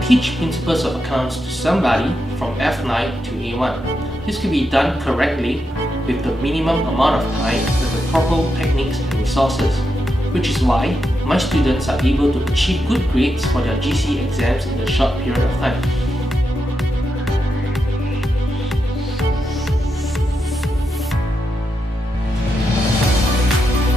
teach principles of accounts to somebody from F9 to A1. This can be done correctly with the minimum amount of time with the proper techniques and resources, which is why my students are able to achieve good grades for their GC exams in a short period of time.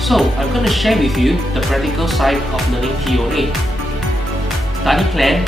So, I'm going to share with you the practical side of learning POA. Study plan,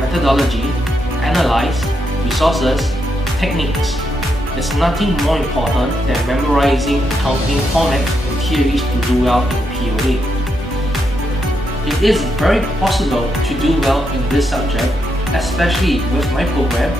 methodology, analyze, resources, techniques. There's nothing more important than memorizing accounting formats and theories to do well in POA. It is very possible to do well in this subject, especially with my program,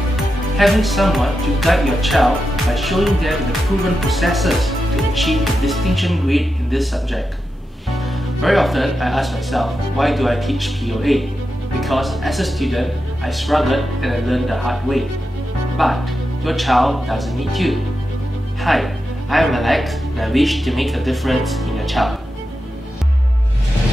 having someone to guide your child by showing them the proven processes to achieve a distinction grade in this subject. Very often, I ask myself, why do I teach POA? Because as a student, I struggled and I learned the hard way. But your child doesn't need you. Hi, I am Alex and I wish to make a difference in your child.